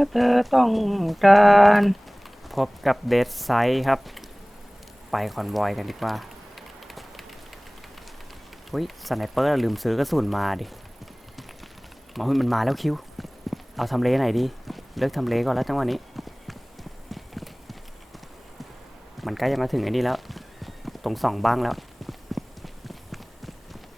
มื่อเธอต้องการ พบกับเดดไซด์ครับ ไปคอนวอยกันดีกว่าเฮ้ยสไนเปอร์ลืมซื้อกระสุนมาดิมาเฮ้ยมันมาแล้วคิว เอาทำเลไหนดี เลือกทำเลก่อนแล้วจังหวะนี้ มันใกล้จะมาถึงไอ้นี่แล้ว ตรงสองบ้างแล้ว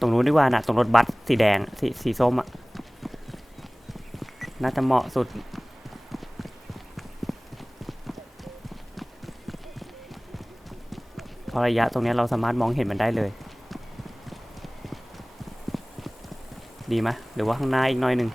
ตรงนู้นดีกว่านะตรงรถบัสสีแดงสีสีส้มอะ น่าจะเหมาะสุดเพราะระยะตรงเนี้ยเราสามารถมองเห็นมันได้เลย ดีไหมหรือว่าข้างหน้าอีกหน่อยหนึ่ง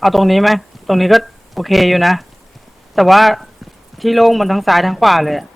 เอาตรงนี้ไหม ตรงนี้ก็โอเคอยู่นะ แต่ว่าที่โล่งมันทั้งซ้ายทั้งขวาเลยอะ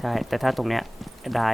ใช่ แต่ถ้าตรงเนี้ยได้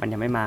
มัน ยังไม่มา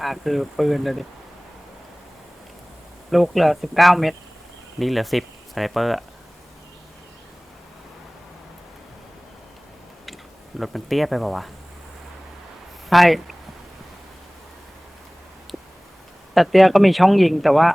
อ่าคือปืนเลยดิ ลูกเหลือสิบเก้าเม็ด นี่เหลือสิบสไนเปอร์อะรถมันเตี้ยไปเปล่าวะ ใช่ แต่เตี้ยก็มีช่องยิงแต่ว่า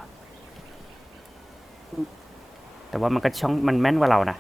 แต่ว่ามันก็ช่องมันแม่นกว่าเรานะ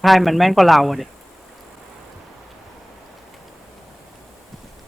ใช่มันแม่นกว่าเราอะดิ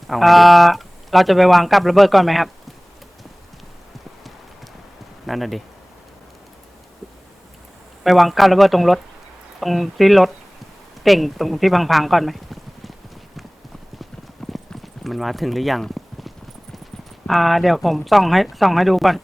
เอาไงอ่ดีาเราจะไปวางกับระเบิดก่อนไหมครับ นั่นน่ะดิไปวางกับระเบิดตรงรถ ตรงที่รถเก่งตรงที่พังๆก่อนไหมมันมาถึงหรือยังอ่า เดี๋ยวผมส่องให้ส่องให้ดูก่อน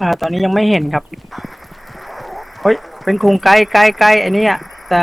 อ่า ตอนนี้ยังไม่เห็นครับ เฮ้ย เป็นคุงใกล้ใกล้ใกล้ไอ้นี่อะแต่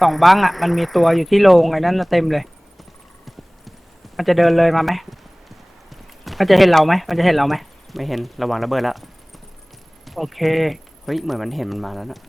สองบ้างอะ มันมีตัวอยู่ที่โรงไอ้นั่นน่ะเต็มเลย มันจะเดินเลยมาไหม มันจะเห็นเราไหม มันจะเห็นเราไหม ไม่เห็นระวังระเบิดแล้วโอเค เฮ้ยเหมือนมันเห็นมันมาแล้วนะ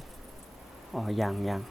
อ๋อยังยัง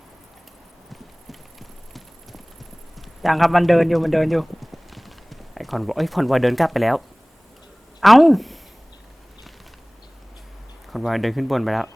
อย่างครับมันเดินอยู่มันเดินอยู่ ไอคอนวอยเอ้ยคอนวอยเดินกลับไปแล้ว เอ้า คอนวอยเดินขึ้นบนไปแล้ว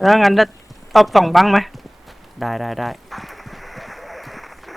แล้วงั้นจะตบสองบ้างไหมได้ได้ได้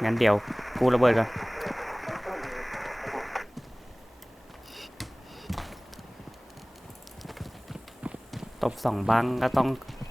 งั้นเดี๋ยวกูระเบิดก่อนตบสองบังก็ต้อง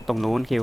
ตรงนู้นคิว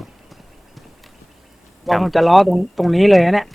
ว่าผมจะล้อตรงตรงนี้เลยนะเนี่ย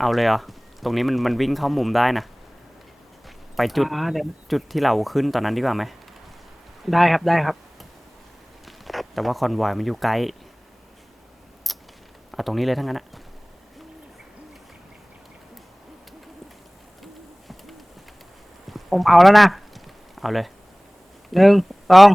เอาเลยเหรอตรงนี้มันมันวิ่งเข้ามุมได้นะไปจุดอ่าเดี๋ยวจุดที่เราขึ้นตอนนั้นดีกว่าไหมได้ครับได้ครับ แต่ว่าคอนวอยมันอยู่ไกลเอาตรงนี้เลยทั้งนั้นอะผมเอาแล้วนะเอาเลย หนึ่งสอง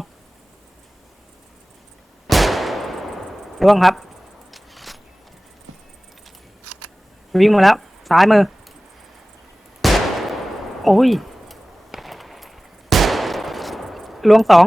ร่วงครับ วิ่งมาแล้ว ซ้ายมือ โอ้ยลวงสอง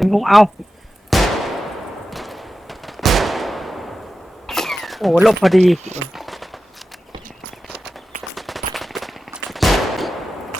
เป็นพุงเอา โอ้โหหลบพอดี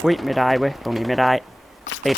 อุ้ยไม่ได้เว้ย ตรงนี้ไม่ได้ ติด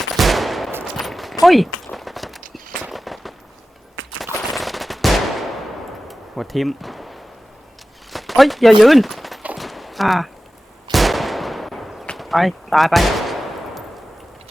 โอ้ย หัวทิมเอ้ย อย่ายืน อ่า ไป ตายไป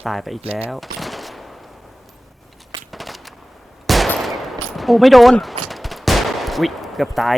ตายไปอีกแล้ว โอ้ไม่โดน อุ้ยเกือบตาย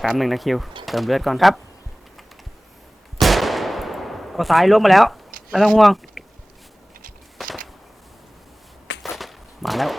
แป๊บหนึ่งนะคิว เติมเลือดก่อนครับเอาซ้ายล้มมาแล้วไม่ต้องห่วง มาแล้ว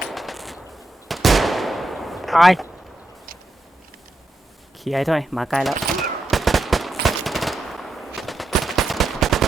ตาย เคลียร์ให้หน่อย มาใกล้แล้ว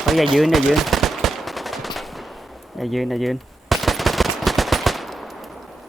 เฮ้ยอย่ายืนอย่ายืนอย่ายืนอย่ายืน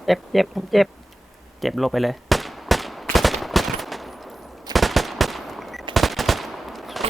เจ็บเจ็บผมเจ็บเจ็บลบไปเลย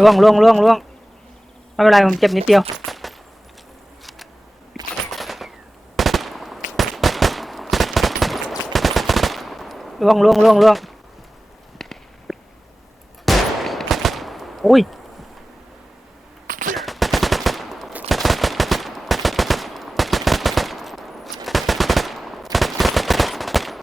ล่วงล่วงล่วงล่วงไม่เป็นไรผมเจ็บนิดเดียว ล่วงล่วงล่วงล่วงอุ้ย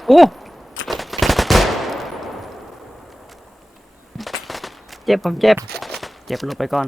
โอ้ เจ็บผมเจ็บ เจ็บลงไปก่อน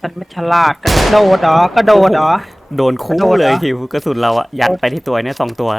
ฉันไม่ฉลาดกระโดดเหรอกระโดดเหรอ โดนคู่กระโดดเหรอเลยคิวกระสุนเราอะยัดไปที่ตัวเนี่ยสองตัว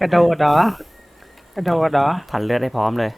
กระโดดเหรอกระโดดเหรอ พันเลือดให้พร้อมเลย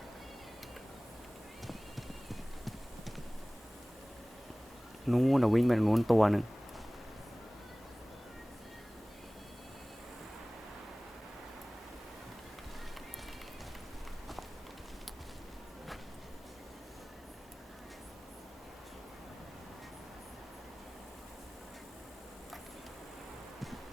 นู้นนะวิ่งไปทางนู้นตัวหนึ่ง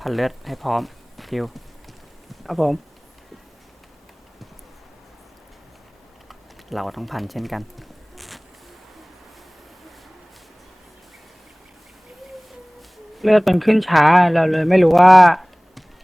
พันเลือดให้พร้อมคิวครับผม เราต้องพันเช่นกัน เลือดมันขึ้นช้าเราเลยไม่รู้ว่า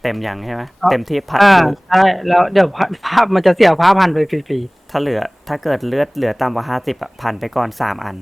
เต็มยังใช่ไหมอ๋อเต็มที่พันอ่าดูใช่แล้วเดี๋ยวภาภาพมันจะเสียภาพพันไปฟรีถ้าเหลือ ถ้าเกิดเลือดเหลือต่ำกว่าห้าสิบอะพันไปก่อนสามอัน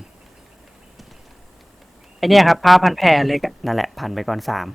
ๆไอเนี่ยครับภาพพันแผลเล็กอะนั่นแหละพันไปก่อนสาม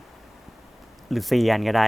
หรือสี่อันก็ได้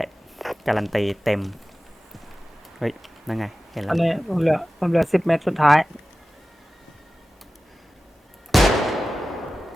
การันตีเต็ม เฮ้ย นั่นไง เห็นตแล้อวนนี้ผมเหลือผมเหลือสิบเมตรสุดท้าย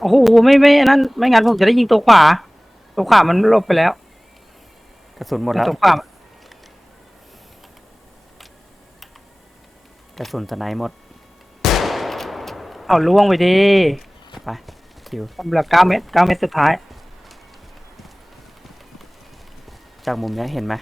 โอ้โหไม่ไม่อันนั้นไม่งั้นผมจะได้ยิงตัวขวา ตัวขวามันหลบไปแล้วกระสุนหมดแล้วตัวขวากระสุนสไนด์หมดเอาล่วงไปดิคิวผมเหลือเก้าเมตรเก้าเมตรสุดท้าย จากมุมเนี้ยเห็นไหม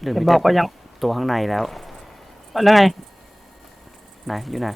หรือจะมีบอกแต่ว่ายังตัวข้างในแล้วแล้วไงไหนอยู่ไหน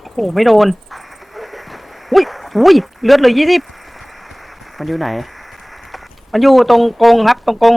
โอ้โหไม่โดน อุ้ยอุ้ยเลือดเลยยี่สิบมันอยู่ไหน มันอยู่ตรงกรงครับ ตรงกรง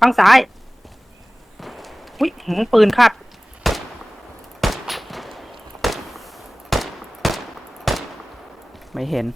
ข้างซ้ายอุ้ยหืมปืนคาดไม่เห็น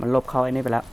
มันหลบเข้าไอ้นี่ไปแล้ว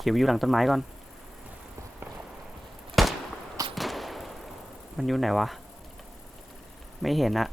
คิวอยู่หลังต้นไม้ก่อน มันอยู่ไหนวะ ไม่เห็นอะ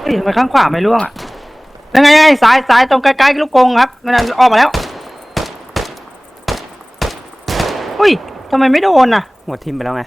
เฮ้ยทำไมข้างขวาไม่ร่วงอะ ยังไงไงซ้ายซ้ายตรงใกล้ๆลูกกรงครับมันนะออกมาแล้ว อุ้ยทำไมไม่โดนอะ หัวทิ่มไปแล้วไง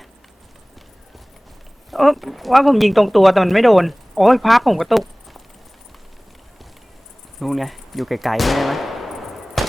เออว่าผมยิงตรงตัวแต่มันไม่โดน โอ้ยภาพผมกระตุก นู่นไง อยู่ไกลๆไม่ได้ไหม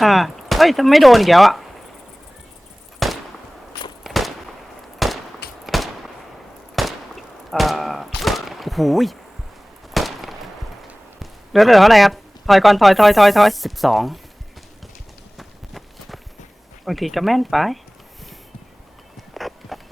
อ่าเฮ้ยทำไมไม่โดนอีกแล้วอะอ่าโอ้โห เหลือเหลือเท่าไหร่ครับ ถอยก่อนถอยถอยถอยถอยสิบสองบางทีก็แม่นไป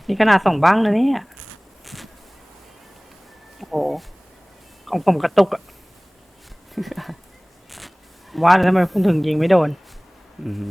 นี่ขนาดสองบ้างนะเนี่ย โอ้โห ของผมกระตุกอะ ว่าแล้วทำไมผมถึงยิงไม่โดน อืม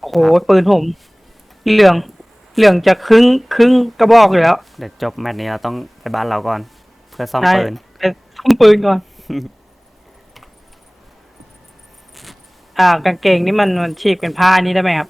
โอ้โห ปืนผม เหลือง เหลืองจะครึ่งครึ่งกระบอกอยู่แล้ว เดี๋ยวจบแมตช์นี้เราต้องไปบ้านเราก่อน เพื่อซ่อมใช่ ปืนไปซ่อมปืนก่อน อ่ากางเกงนี่มันมันฉีกเป็นผ้านี้ได้ไหมครับ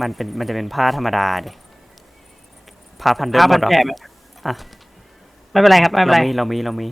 มันเป็นมันจะเป็นผ้าธรรมดาดิผ้าพันเดิมผ้าหมพัดนเหรอ แผลไหมอะ ไม่เป็นไรครับไม่เป็นเราไร มีเรามีเรามี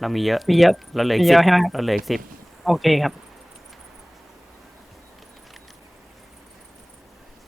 เรามีเยอะมีเยอะ เราเหลือมีอีกเยสิบอะใช่ไหมครับ เราเหลืออีกสิบโอเคครับ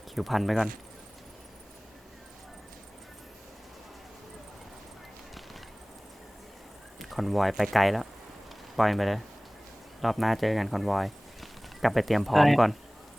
คิวพันไปก่อนคอนวอยไปไกลแล้วปล่อยไปเลย รอบหน้าเจอกันคอนวอย กลับไปเตรียมพร้อมได้ก่อน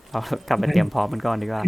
เอากลับไปเตรียมพร้อมมันก่อนดีกว่า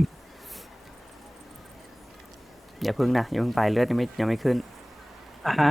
อย่าพึ่งนะอย่าเพึ่งไปเลือดยังไม่ยังไม่ขึ้นอ่าฮะ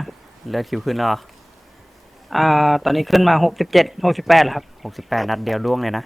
เลือดคิวขึ้นแล้วเหรออ่า ตอนนี้ขึ้นมาหกสิบเจ็ดหกสิบแปดแล้วครับหกสิบแปดนัดเดียวล่วงเลยนะ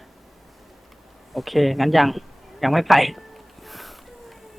โอเค งั้นยังยังไม่ไป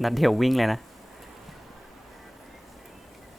นัดเดียววิ่งเลยนะ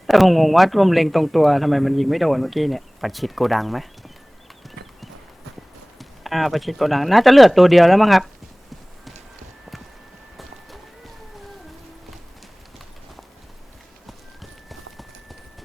แต่ผมงงว่าผมเล็งตรงตัวทำไมมันยิงไม่โดนเมื่อกี้เนี่ยปัดชิดโกดังไหม อาประชิดโกดังน่าจะเลือดตัวเดียวแล้วมั้งครับ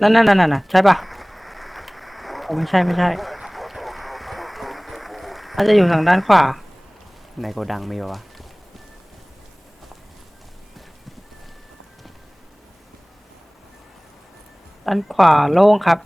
นั่นนั่นนั่นน่ะใช่ปะโอไม่ใช่ไม่ใช่น่าจะอยู่ทางด้านขวา ในโกดังมีปะวะด้านขวาโล่งครับ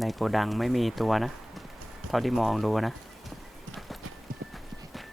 ในโกดังไม่มีตัวนะ เท่าที่มองดูนะ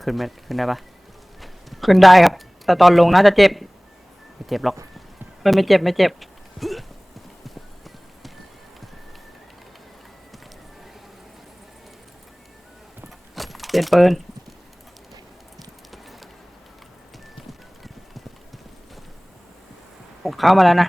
ขึ้นไม่ขึ้นได้ปะขึ้นได้ครับ แต่ตอนลงน่าจะเจ็บไม่เจ็บหรอกไม่ไม่เจ็บไม่เจ็บ เปลี่ยนปืนผมเข้ามาแล้วนะ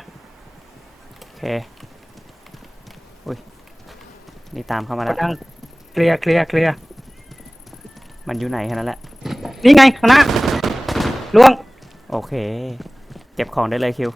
โอเคอุ้ยนี่ตามเข้ามาก็แล้วนั่งเคลียร์เคลียร์เคลียร์มันอยู่ไหนแค่นั้นแหละ นี่ไงข้างหน้าล่วงโอเค เก็บของได้เลยคิว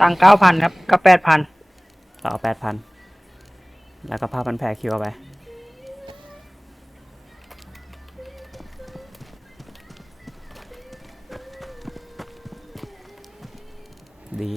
ตังเก้าพันครับก็แปดพันเราเอาแปดพันแล้วก็ผ้าพันแผลคิวเอาไป ดี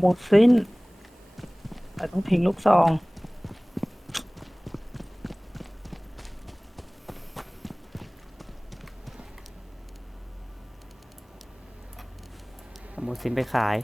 หมดสิ้นแต่ต้องทิ้งลูกซอง เอาหมูสินไปขาย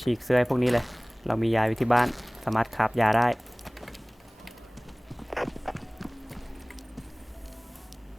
ฉีกเสื้อให้พวกนี้เลย เรามียาอยู่ที่บ้าน สามารถขับยาได้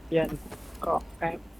เปลี่ยนเกาะแป๊บ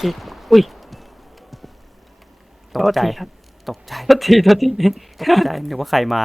ฉีกอุ้ย ตกใจ โทษทีครับ ตกใจ โทษทีโทษทีตกใจนึกว่าใครมา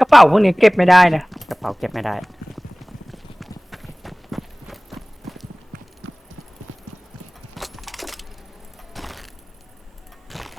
กระเป๋าพวกนี้เก็บไม่ได้นะกระเป๋าเก็บไม่ได้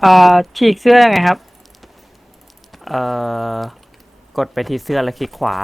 อ่าฉีกเสื้อยังไงครับเอ่อ กดไปที่เสื้อแล้วคลิกขวา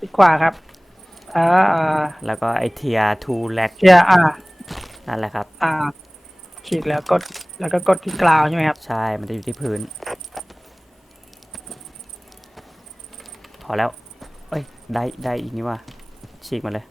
อีกขวาครับ อ่าอ่าแล้วก็ไอเทียทูแลกเชียร์อ่านั่นแหละครับ อ่าฉีกแล้วกดแล้วก็กดที่กราวใช่ไหมครับ ใช่ มันจะอยู่ที่พื้น พอแล้ว เอ้ย ได้ได้อีกนี่ว่า ฉีกมาเลย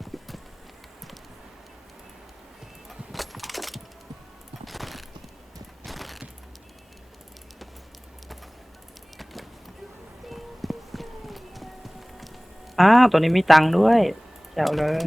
อ้าวตัวนี้มีตังค์ด้วย แจ๋วเลย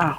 อ้าว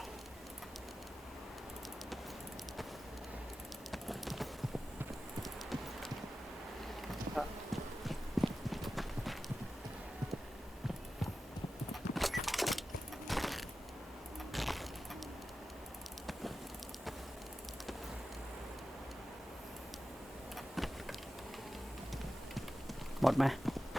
หมดไหม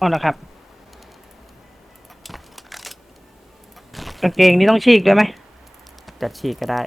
อ๋อนะครับกางเกงนี่ต้องฉีกด้วยไหมจะฉีกก็ได้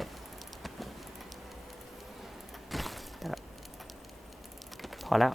พอแล้ว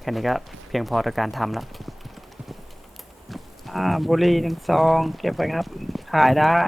แค่นี้ก็เพียงพอต่อการทำแล้ว อ่าบุหรี่หนึ่งซอง เก็บไว้ครับ ขายได้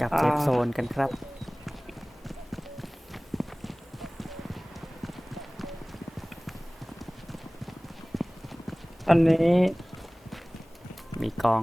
กลับอ่าเซฟโซนกันครับ อนนี้ มีกอง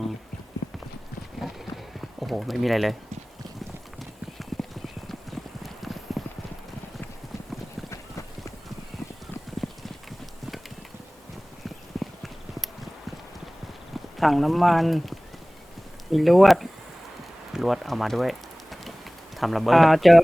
โอ้โห ไม่มีอะไรเลย ถังน้ำมัน มีลวดลวดเอามาด้วยทำระเบิดอ่าเจอ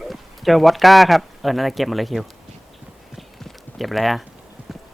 เจอวอดก้าครับ เออนั่นแหละเก็บมาเลยคิว เก็บอะไรอะ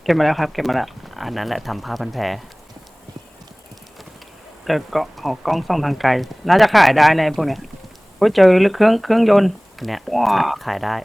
เก็บมาแล้วครับ เก็บมาแล้ว อันนั้นแหละทำผ้าพันแผลเจอเกาะหอกล้องส่องทางไกล น่าจะขายได้ในพวกเนี้ยโอ้ยเจอเครื่องเครื่องยนต์อันเนี้ยว้าขายได้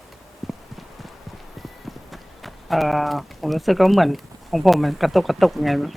เอ่อผมรู้สึกก็เหมือนของผมมันกระตุกกระตุกไงไม่รู้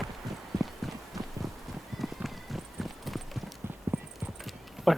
โอ๊ย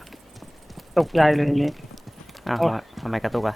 ตกใหญ่เลยทีนี้อ้าวโอ้ทำไมกระตุกอะ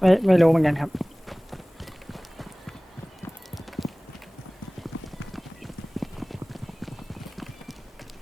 ไม่ไม่รู้เหมือนกันครับ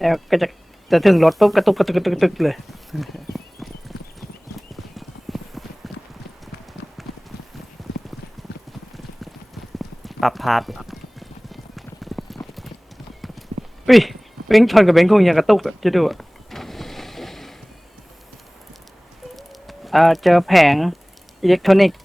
แล้วก็จะจะถึงรถปุ๊บกระตุกกระตุกกระตุกกระตุกเลยมปรับภาพอุ้ยเบงชนกับเบงคงยังกระตุกอะจะดูอะเอ่อเจอแผงอิเล็กทรอนิกส์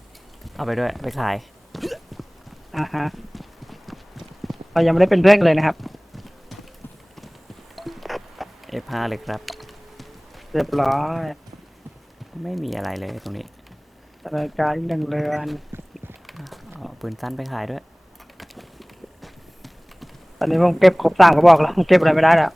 เอาไปด้วย ไปขาย อ่าฮะเรายังไม่ได้เป็นเพื่อนกันเลยนะครับ F5 เลยครับ เรียบร้อยไม่มีอะไรเลยตรงนี้ดำเนินการอีกหนึ่งเรือนเอาปืนสั้นไปขายด้วย ตอนนี้ผมเก็บครบสามกระบอกแล้วผมเก็บอะไรไม่ได้แล้ว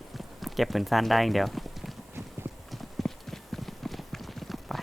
เก็บปืนสั้นได้อย่างเดียว ไป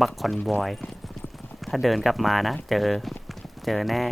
บักค อนบอย ถ้าเดินกลับมานะ เจอ เจอแน่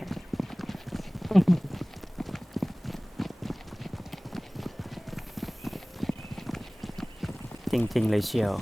จริง ๆ เลยเชียว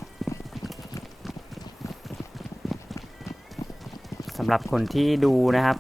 สำหรับคนที่ดูนะครับ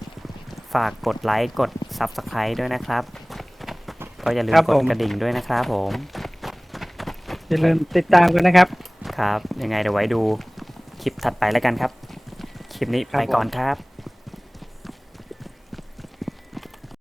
ฝากกดไลค์ กด Subscribe ด้วยนะครับ ก็อย่าลืมครับกดผม กระดิ่งด้วยนะครับผม อย่าลืมติดตามกันนะครับ ครับ ยังไงเดี๋ยวไว้ดู คลิปถัดไปแล้วกันครับ คลิปนี้ไปก่อนครับ